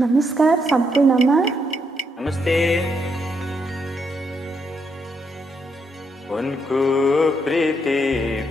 नमस्कार सम्पूर्णमा नमस्ते। उनको प्रीति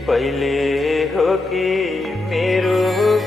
पहिले हो कि मेरो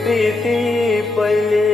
प्रीति पहिले?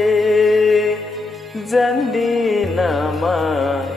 जान्दिनमा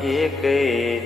एकै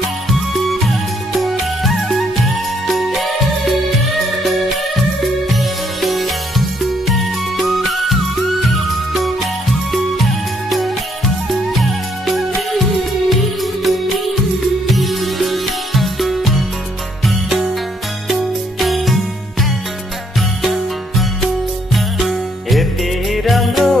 tirando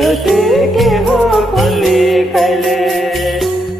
छुटे के हो खोली कहिले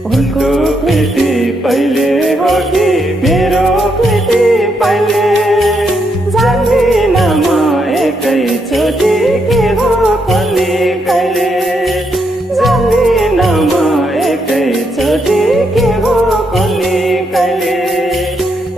उनको प्रीति पहिले हो कि पहिले। जान्दिन एकैचोटि के हो खोली कहिले जान्दिन एकै एकैचोटि के हो खोली कहिले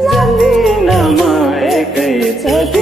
जान्दिन एकै एकैचोटि